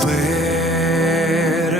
збережи,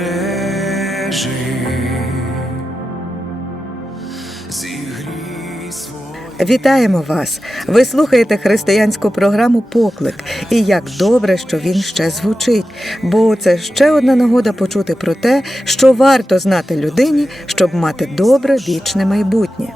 зігрій свої. Вітаємо вас! Ви слухаєте християнську програму Поклик. І як добре, що він ще звучить, бо це ще одна нагода почути про те, що варто знати людині, щоб мати добре вічне майбутнє.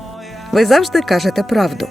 Ви завжди кажете правду.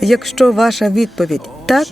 Якщо ваша відповідь так,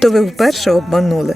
то ви вперше обманули.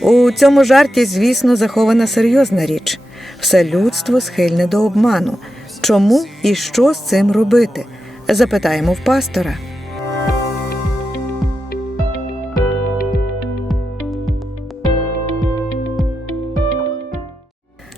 У цьому жарті, звісно, захована серйозна річ. Все людство схильне до обману. Чому і що з цим робити? Запитаємо в пастора.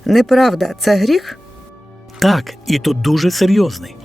Неправда, це гріх? Так, і тут дуже серйозний.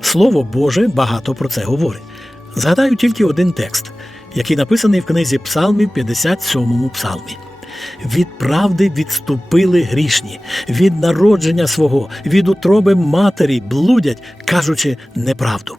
Слово Боже багато про це говорить. Згадаю тільки один текст, який написаний в книзі Псалмів 57 псалмі. Від правди відступили грішні, від народження свого, від утроби матері блудять, кажучи неправду.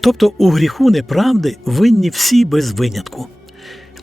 Тобто у гріху неправди винні всі без винятку.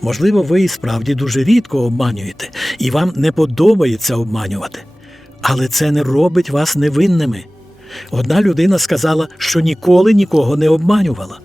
Можливо, ви і справді дуже рідко обманюєте, і вам не подобається обманювати. Але це не робить вас невинними. Одна людина сказала, що ніколи нікого не обманювала.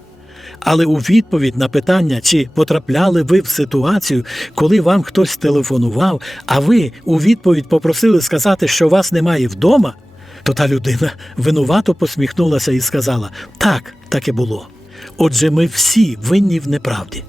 Але у відповідь на питання, чи потрапляли ви в ситуацію, коли вам хтось телефонував, а ви у відповідь попросили сказати, що вас немає вдома, то та людина винувато посміхнулася і сказала: Так, так і було. Отже, ми всі винні в неправді.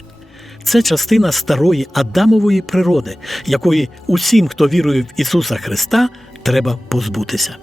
Це частина старої Адамової природи, якої усім, хто вірує в Ісуса Христа, треба позбутися.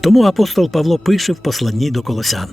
Тому апостол Павло пише в посланні до Колосян.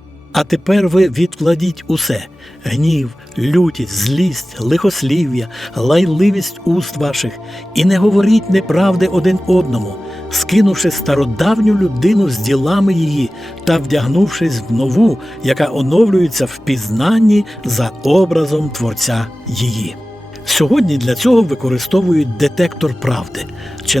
А тепер ви відкладіть усе гнів, лютість, злість, лихослів'я, лайливість уст ваших, і не говоріть неправди один одному, скинувши стародавню людину з ділами її та вдягнувшись в нову, яка оновлюється в пізнанні за образом Творця її. Сьогодні для цього використовують детектор правди чи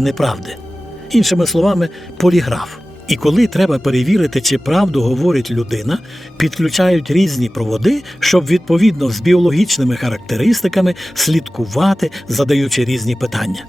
неправди, іншими словами, поліграф. І коли треба перевірити, чи правду говорить людина, підключають різні проводи, щоб відповідно з біологічними характеристиками слідкувати, задаючи різні питання.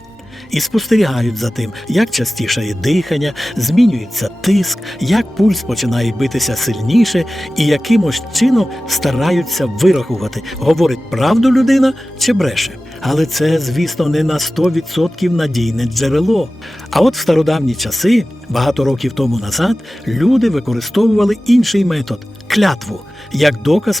І спостерігають за тим, як частішає дихання, змінюється тиск, як пульс починає битися сильніше, і якимось чином стараються вирахувати, говорить правду людина чи бреше. Але це, звісно, не на 100% надійне джерело. А от в стародавні часи, багато років тому назад, люди використовували інший метод клятву як доказ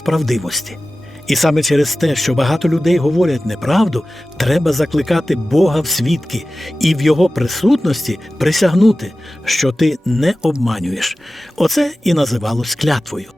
правдивості. І саме через те, що багато людей говорять неправду, треба закликати Бога в свідки і в його присутності присягнути, що ти не обманюєш. Оце і називалось клятвою.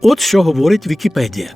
От що говорить Вікіпедія.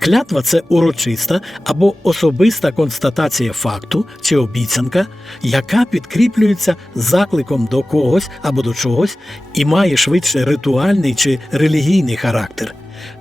Клятва це урочиста або особиста констатація факту чи обіцянка, яка підкріплюється закликом до когось або до чогось і має швидше ритуальний чи релігійний характер.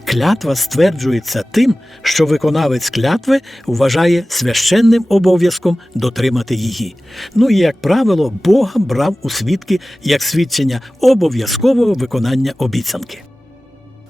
Клятва стверджується тим, що виконавець клятви вважає священним обов'язком дотримати її. Ну і, як правило, Бога брав у свідки як свідчення обов'язкового виконання обіцянки.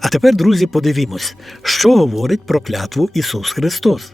А тепер, друзі, подивімось, що говорить про клятву Ісус Христос.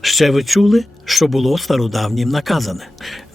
Ще ви чули, що було стародавнім наказане.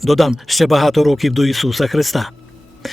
Додам ще багато років до Ісуса Христа.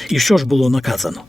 І що ж було наказано?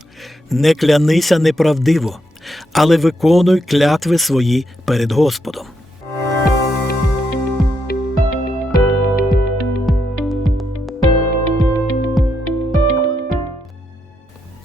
Не клянися неправдиво, але виконуй клятви свої перед Господом.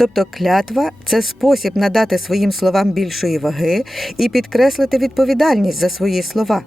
Тобто клятва це спосіб надати своїм словам більшої ваги і підкреслити відповідальність за свої слова.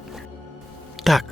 Так,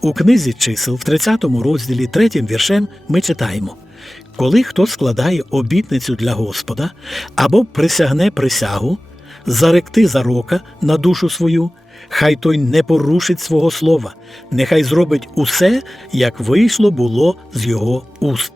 у книзі чисел в 30 розділі 3 віршем ми читаємо: коли хто складає обітницю для Господа або присягне присягу, заректи зарока на душу свою, хай той не порушить свого слова, нехай зробить усе, як вийшло було з його уст.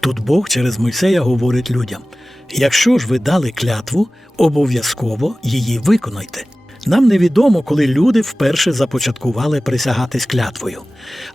Тут Бог через Мойсея говорить людям: якщо ж ви дали клятву, обов'язково її виконайте. Нам невідомо, коли люди вперше започаткували присягатись клятвою.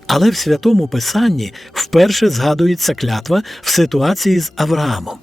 Але в святому Писанні вперше згадується клятва в ситуації з Авраамом.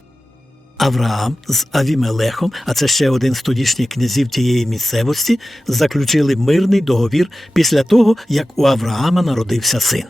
Авраам з Авімелехом, а це ще один з тодішніх князів тієї місцевості, заключили мирний договір після того, як у Авраама народився син.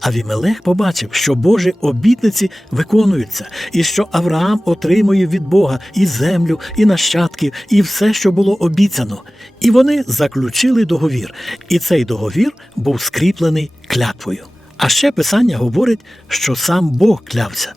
Авімелех побачив, що Божі обітниці виконуються, і що Авраам отримує від Бога і землю, і нащадків, і все, що було обіцяно. І вони заключили договір, і цей договір був скріплений клятвою. А ще писання говорить, що сам Бог клявся.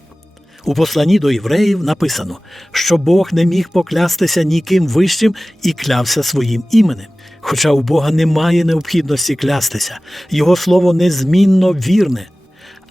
У посланні до євреїв написано, що Бог не міг поклястися ніким вищим і клявся своїм іменем. Хоча у Бога немає необхідності клястися, Його слово незмінно вірне.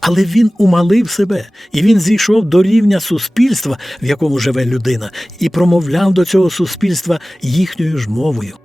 Але він умалив себе, і він зійшов до рівня суспільства, в якому живе людина, і промовляв до цього суспільства їхньою ж мовою.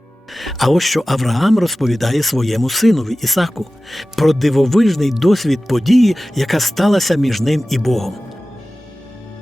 А ось що Авраам розповідає своєму синові Ісаку про дивовижний досвід події, яка сталася між ним і Богом.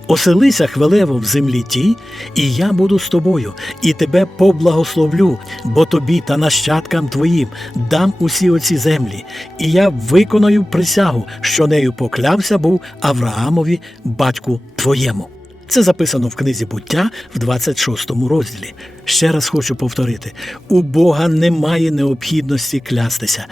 Оселися хвилево в землі ті, і я буду з тобою, і тебе поблагословлю, бо тобі та нащадкам твоїм дам усі оці землі, і я виконаю присягу, що нею поклявся був Авраамові, батьку твоєму. Це записано в книзі буття в 26 розділі. Ще раз хочу повторити: у Бога немає необхідності клястися.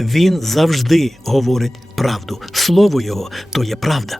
Він завжди говорить правду. Слово Його то є правда.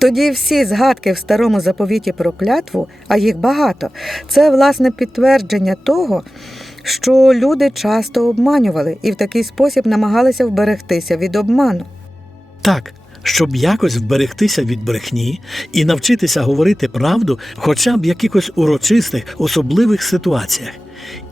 Тоді всі згадки в старому заповіті про клятву, а їх багато, це власне підтвердження того, що люди часто обманювали і в такий спосіб намагалися вберегтися від обману. Так, щоб якось вберегтися від брехні і навчитися говорити правду хоча б в якихось урочистих, особливих ситуаціях.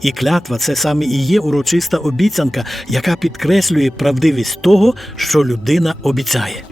І клятва це саме і є урочиста обіцянка, яка підкреслює правдивість того, що людина обіцяє.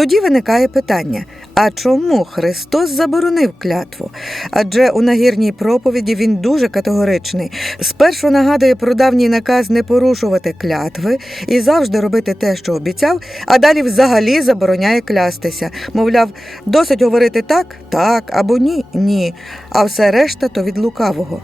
Тоді виникає питання: а чому Христос заборонив клятву? Адже у нагірній проповіді він дуже категоричний. Спершу нагадує про давній наказ не порушувати клятви і завжди робити те, що обіцяв, а далі взагалі забороняє клястися. Мовляв, досить говорити так, так або ні, ні, а все решта то від лукавого.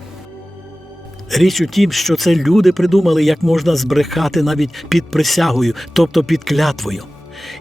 Річ у тім, що це люди придумали, як можна збрехати навіть під присягою, тобто під клятвою.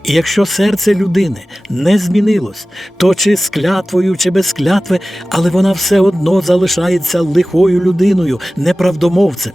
І якщо серце людини не змінилось, то чи з клятвою, чи без клятви, але вона все одно залишається лихою людиною, неправдомовцем.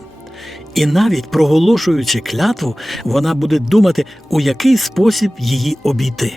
І навіть проголошуючи клятву, вона буде думати, у який спосіб її обійти.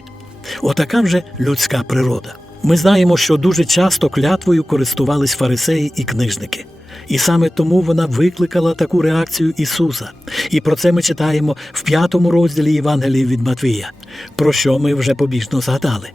Отака вже людська природа. Ми знаємо, що дуже часто клятвою користувались фарисеї і книжники. І саме тому вона викликала таку реакцію Ісуса. І про це ми читаємо в п'ятому розділі Євангелії від Матвія, про що ми вже побіжно згадали.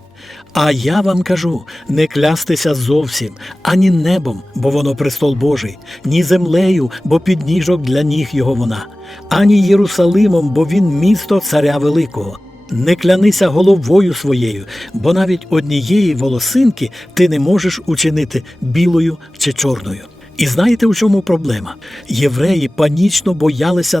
А я вам кажу не клястися зовсім, ані небом, бо воно престол Божий, ні землею, бо підніжок для ніг його вона, ані Єрусалимом, бо він місто царя Великого. Не клянися головою своєю, бо навіть однієї волосинки ти не можеш учинити білою чи чорною. І знаєте, у чому проблема? Євреї панічно боялися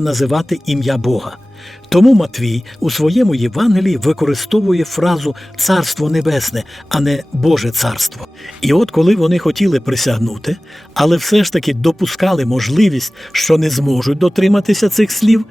називати ім'я Бога. Тому Матвій у своєму Євангелії використовує фразу Царство Небесне, а не Боже царство. І от коли вони хотіли присягнути, але все ж таки допускали можливість, що не зможуть дотриматися цих слів,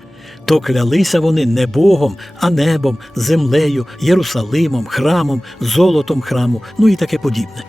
то клялися вони не Богом, а небом, землею, Єрусалимом, храмом, золотом храму, ну і таке подібне.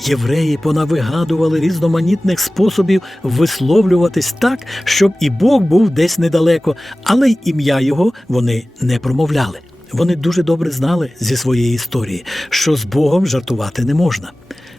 Євреї понавигадували різноманітних способів висловлюватись так, щоб і Бог був десь недалеко, але й ім'я його вони не промовляли. Вони дуже добре знали зі своєї історії, що з Богом жартувати не можна.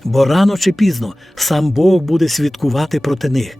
Бо рано чи пізно сам Бог буде свідкувати проти них,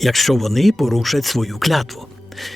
якщо вони порушать свою клятву.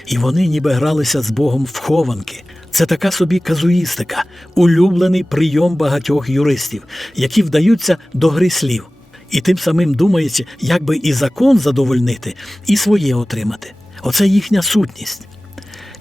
І вони ніби гралися з Богом в хованки. Це така собі казуїстика, улюблений прийом багатьох юристів, які вдаються до гри слів, і тим самим думаючи, як би і закон задовольнити, і своє отримати. Оце їхня сутність.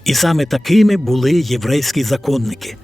І саме такими були єврейські законники.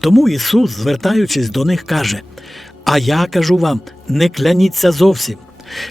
Тому Ісус, звертаючись до них, каже: А я кажу вам, не кляніться зовсім.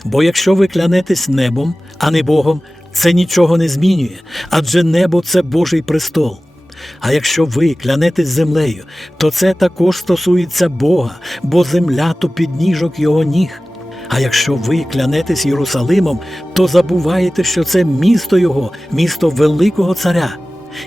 Бо якщо ви клянетесь небом, а не Богом, це нічого не змінює, адже небо це Божий престол. А якщо ви клянетесь землею, то це також стосується Бога, бо земля то підніжок його ніг. А якщо ви клянетесь Єрусалимом, то забуваєте, що це місто Його, місто Великого Царя.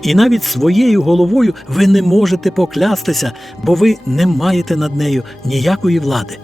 І навіть своєю головою ви не можете поклястися, бо ви не маєте над нею ніякої влади.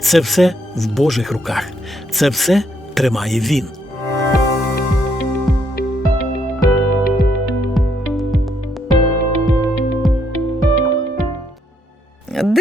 Це все в Божих руках. Це все тримає Він.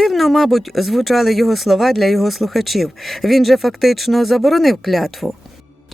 Дивно, мабуть, звучали його слова для його слухачів. Він же фактично заборонив клятву.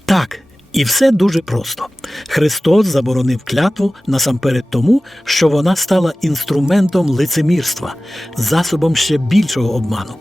Так, і все дуже просто. Христос заборонив клятву насамперед тому, що вона стала інструментом лицемірства, засобом ще більшого обману.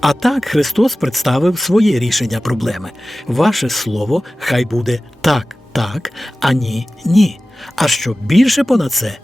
А так Христос представив своє рішення проблеми. Ваше слово хай буде так, так, а ні, ні. А що більше понад це,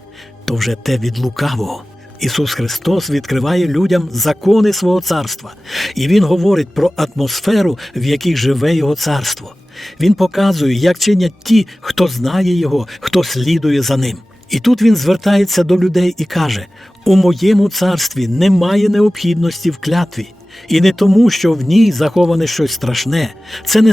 то вже те від лукавого. Ісус Христос відкриває людям закони свого царства, і Він говорить про атмосферу, в якій живе Його царство. Він показує, як чинять ті, хто знає Його, хто слідує за ним. І тут він звертається до людей і каже: у моєму царстві немає необхідності в клятві. І не тому, що в ній заховане щось страшне. Це не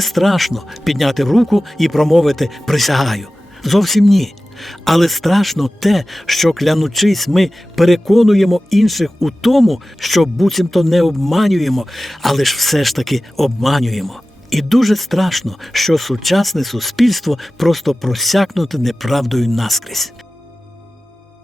страшно підняти руку і промовити присягаю. Зовсім ні. Але страшно те, що клянучись, ми переконуємо інших у тому, що буцімто не обманюємо, але ж все ж таки обманюємо. І дуже страшно, що сучасне суспільство просто просякнуте неправдою наскрізь.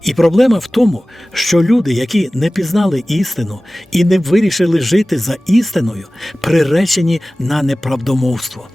І проблема в тому, що люди, які не пізнали істину і не вирішили жити за істиною, приречені на неправдомовство.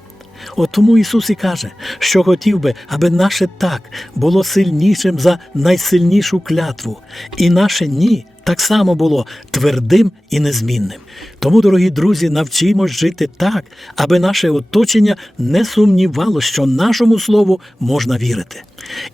От тому Ісус і каже, що хотів би, аби наше так було сильнішим за найсильнішу клятву, і наше ні так само було твердим і незмінним. Тому, дорогі друзі, навчимось жити так, аби наше оточення не сумнівало, що нашому слову можна вірити.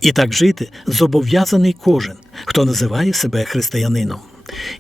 І так жити зобов'язаний кожен, хто називає себе християнином.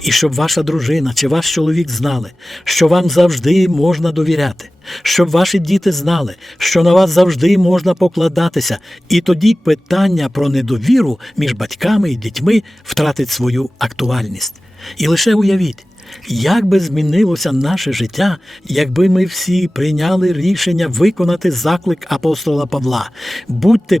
І щоб ваша дружина чи ваш чоловік знали, що вам завжди можна довіряти, щоб ваші діти знали, що на вас завжди можна покладатися, і тоді питання про недовіру між батьками і дітьми втратить свою актуальність. І лише уявіть, як би змінилося наше життя, якби ми всі прийняли рішення виконати заклик апостола Павла будьте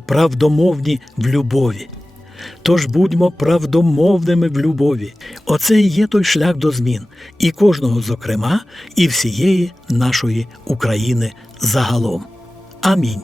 правдомовні в любові. Тож будьмо правдомовними в любові. Оце і є той шлях до змін, і кожного, зокрема, і всієї нашої України загалом. Амінь.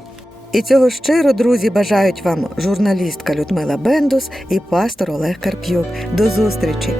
І цього щиро, друзі, бажають вам журналістка Людмила Бендус і пастор Олег Карп'юк. До зустрічі!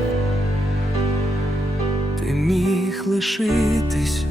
Ти міг лишитись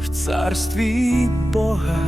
в царстві Бога,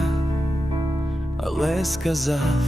але сказав,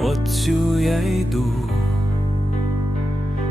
Отцю я йду,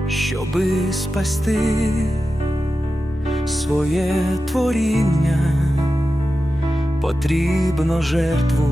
щоби спасти своє творіння, потрібно жертву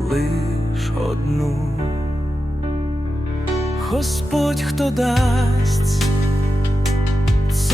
лиш одну. Господь, хто дасть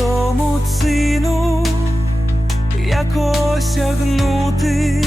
цьому ціну, як осягнути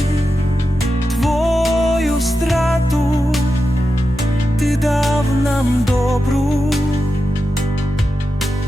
твою страту, ти дав нам добру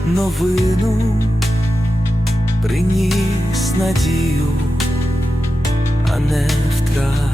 новину, приніс надію, а не втрату.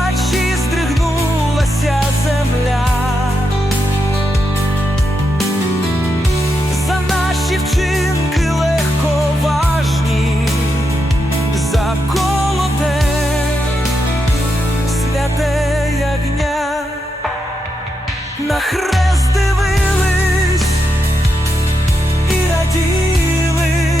І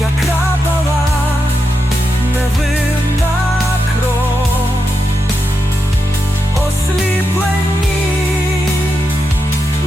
як крапала невинна кров, осліплені,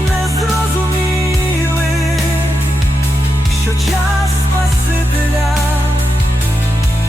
не зрозуміли, що час Спасителя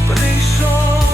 прийшов,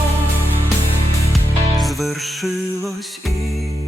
звершилось і